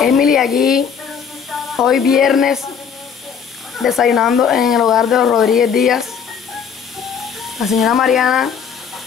Emily aquí, hoy viernes, desayunando en el hogar de los Rodríguez Díaz. La señora Mariana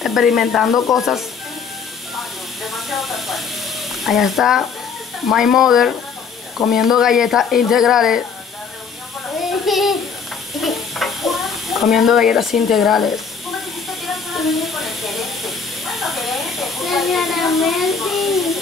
experimentando cosas. Allá está My Mother comiendo galletas integrales. Comiendo galletas integrales. Señora Melvin.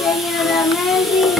Señora Melvin.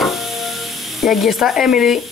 Y aquí está Emily.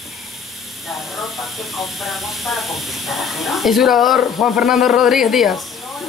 Y su grabador, Juan Fernando Rodríguez Díaz.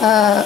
Ah,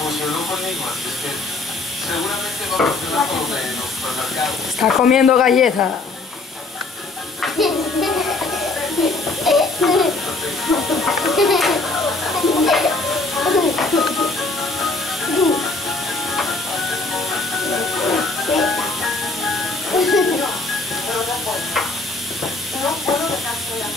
funcionó conmigo, así es que seguramente va a funcionar con los de los supermercados. está comiendo galletas.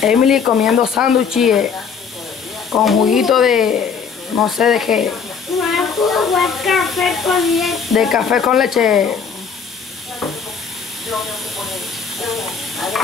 Emily comiendo sándwiches con juguito de no sé de qué, de café con leche.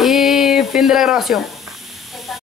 Y fin de la grabación.